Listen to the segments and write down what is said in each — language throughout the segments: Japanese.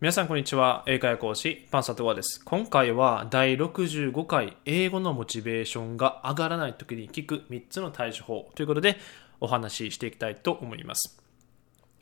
皆さんこんにちは。英会話講師パンサトワです。今回は第65回英語のモチベーションが上がらない時に聞く3つの対処法ということでお話ししていきたいと思います。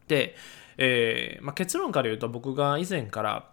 で、えーまあ、結論から言うと僕が以前から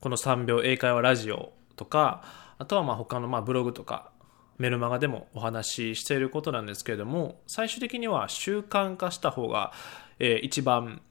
この3秒英会話ラジオとかあとはまあ他のまブログとかメルマガでもお話ししていることなんですけれども最終的には習慣化した方が、えー、一番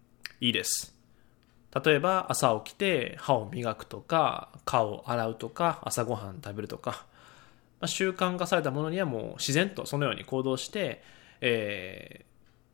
いいです。例えば朝起きて歯を磨くとか顔を洗うとか朝ごはん食べるとか、まあ、習慣化されたものにはもう自然とそのように行動して、えー、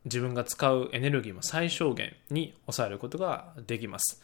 自分が使うエネルギーも最小限に抑えることができます。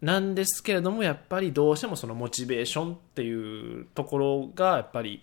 なんですけれどもやっぱりどうしてもそのモチベーションっていうところがやっぱり、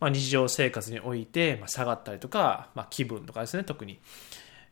まあ、日常生活において下がったりとか、まあ、気分とかですね特に、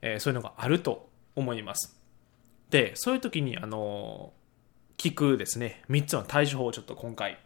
えー、そういうのがあると思います。そういう時にあの聞くですね。3つの対処法をちょっと今回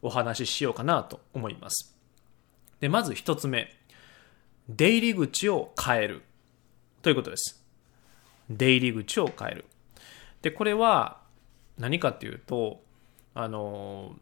お話ししようかなと思います。でまず1つ目。出入り口を変える。ということです。出入り口を変える。でこれは何かっていうとあの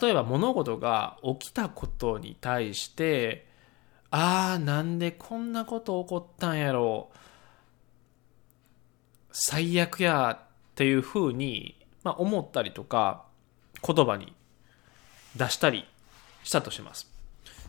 例えば物事が起きたことに対してああなんでこんなこと起こったんやろう。最悪やっていうふうに、まあ、思ったりとか言葉に出したりしたとします。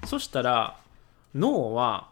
そしたら脳は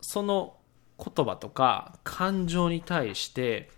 その言葉とか感情に対して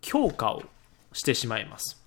強化をしてしまいます。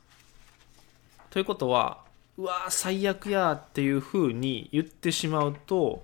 ということはうわ最悪やっていうふうに言ってしまうと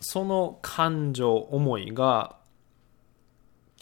その感情思いが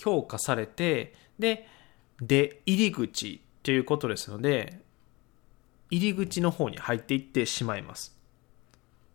強化されてで出入り口ということですので入り口の方に入っていってしまいます。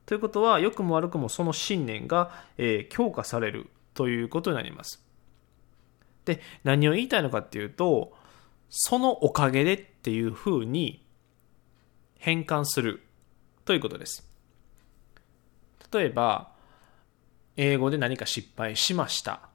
ということは良くも悪くもその信念が、えー、強化されるということになります。で何を言いたいのかっていうとそのおかげでっていうふうに変換するということです。例えば英語で何か失敗しました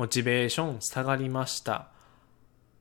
モチベーション下がりました。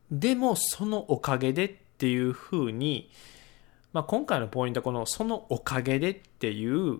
でもそのおかげでっていうふうに、まあ、今回のポイントはこのそのおかげでっていう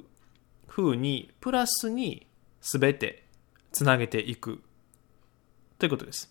ふうにプラスに全てつなげていく。ということです。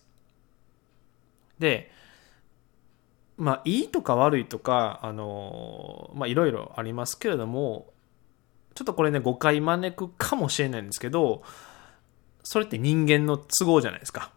でまあいいとか悪いとかあのまあいろいろありますけれどもちょっとこれね誤解招くかもしれないんですけどそれって人間の都合じゃないですか。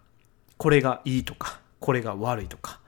これがいいとかこれが悪いとか。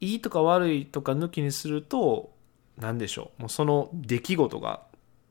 いいとか悪いとか抜きにすると何でしょう。もうその出来事が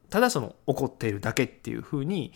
ただその起こっているだけっていうふうに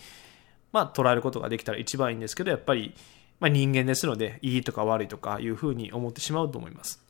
まあ捉えることができたら一番いいんですけどやっぱり、まあ、人間ですのでいいとか悪いとかいうふうに思ってしまうと思います。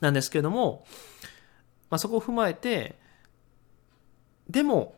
なんですけども、まあ、そこを踏まえてでも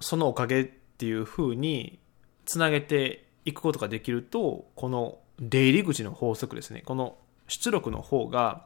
そのおかげっていうふうにつなげていくことができるとこの出入り口の法則ですね。この出力の方が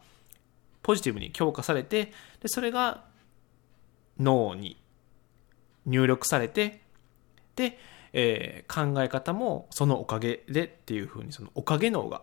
ポジティブに強化されてでそれが脳に入力されてで、えー、考え方もそのおかげでっていうふうにそのおかげ脳が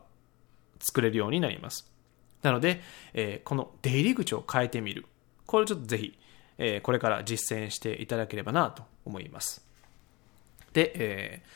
作れるようになります。なので、えー、この出入り口を変えてみる。これをちょっとぜひ、えー、これから実践していただければなと思います。で、えー、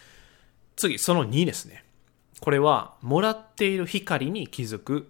次、その2ですね。これは、もらっている光に気づく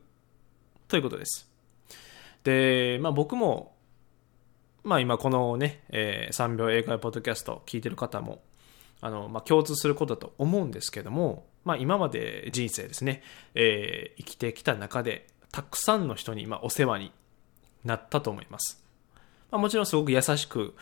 ということです。で、まあ僕も、まあ今このね、えー、3秒英会ポッドキャスト聞いてる方も、あの、まあ共通することだと思うんですけども、まあ今まで人生ですね、えー、生きてきた中で、たくさんの人に、まあ、お世話になったと思います。まあ、もちろんすごく優しく、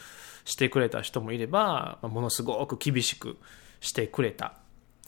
してくれた人もいれば、ものすごく厳しくしてくれた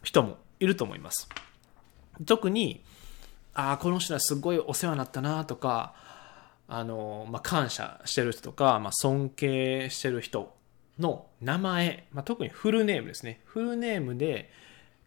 人もいると思います。特に、ああ、この人はすごいお世話になったなとか、あの、まあ、感謝してる人とか、まあ、尊敬してる人の名前、まあ、特にフルネームですね。フルネームで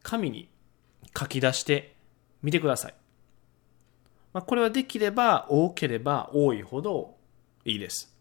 紙に書き出してみてください。まあ、これはできれば多ければ多いほどいいです。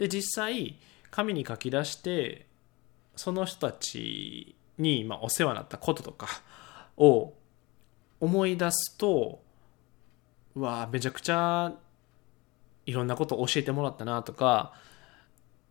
で実際紙に書き出してその人たちに、ま、お世話になったこととかを思い出すとうわめちゃくちゃいろんなことを教えてもらったなとか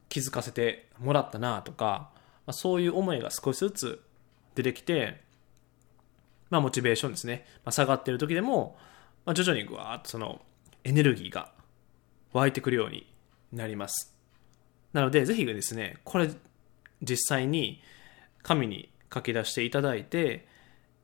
気づかせてもらったなとか、まあ、そういう思いが少しずつ出てきて、まあ、モチベーションですね、まあ、下がっている時でも、まあ、徐々にぐわーっとそのエネルギーが湧いてくるようになります。なのでぜひですねこれ実際に紙に書き出していただいて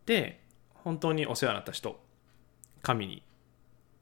で本当にお世話になった人紙に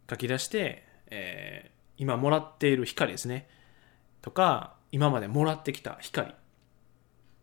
書き出して、えー、今もらっている光ですねとか今までもらってきた光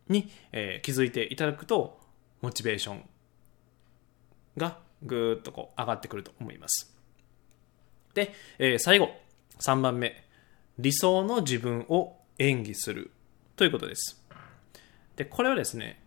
に、えー、気づいていただくとモチベーションがぐーっとこう上がってくると思います。で、えー、最後3番目理想の自分を演技するということです。でこれはですね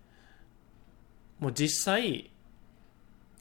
もう実際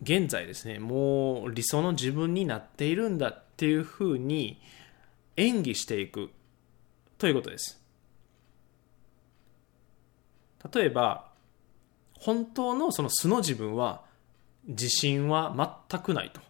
現在ですねもう理想の自分になっているんだっていうふうに演技していくということです。例えば本当のその素の自分は自信は全くないと。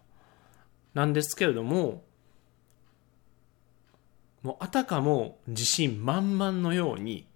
なんですけれどももうあたかも自信満々のように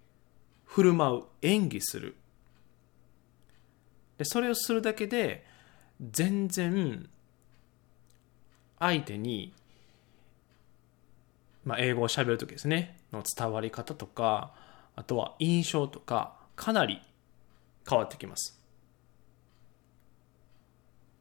振る舞う演技する。でそれをするだけで全然相手に、まあ、英語をしゃべる時ですね。の伝わり方とかあとは印象とかかなり変わってきます。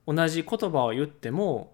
同じ言葉を言っても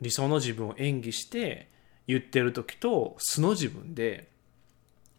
理想の自分を演技して言ってる時と素の自分で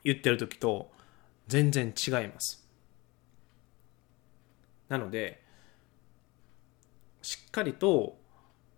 言ってる時と全然違います。なのでしっかりと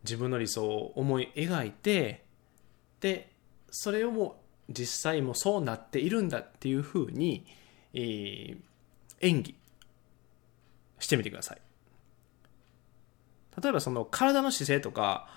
自分の理想を思い描いてでそれをもう実際もそうなっているんだっていうふうに、えー、演技してみてください。例えばその体の姿勢とか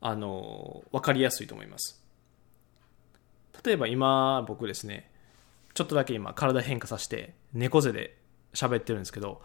あの分かりやすいと思います。例えば今僕ですねちょっとだけ今体変化させて猫背で喋ってるんですけど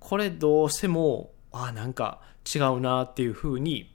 これどうしてもあなんか違うなっていうふうに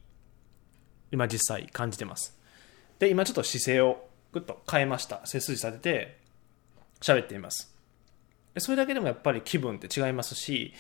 今実際感じてます。で今ちょっと姿勢をぐっと変えました。背筋立てて喋っています。それだけでもやっぱり気分って違いますし、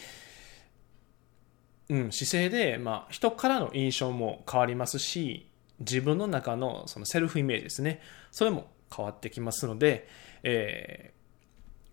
うん、姿勢で、まあ、人からの印象も変わりますし自分の中のそのセルフイメージですね。それも変わってきますので、え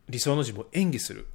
ー、理想の自分を演技する。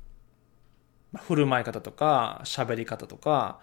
振る舞い方とか喋り方とか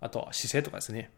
あとは姿勢とかですね。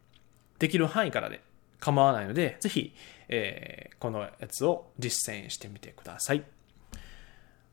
できる範囲からで構わないのでぜひ、えー、このやつを実践してみてください。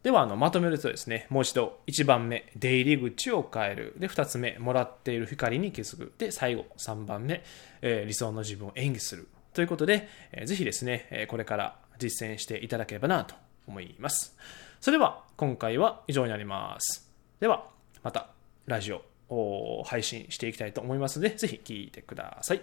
ではあのまとめるとですねもう一度1番目出入り口を変える。で2つ目もらっている光に気づく。で最後3番目、えー、理想の自分を演技する。ということで、えー、ぜひですね、これから実践していただければなと思いますそれでは今回は以上になりますではまたラジオを配信していきたいと思いますので、ぜひ聴いてください。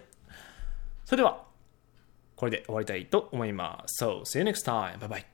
それでは、これで終わりたいと思います。So, see you next time. Bye bye.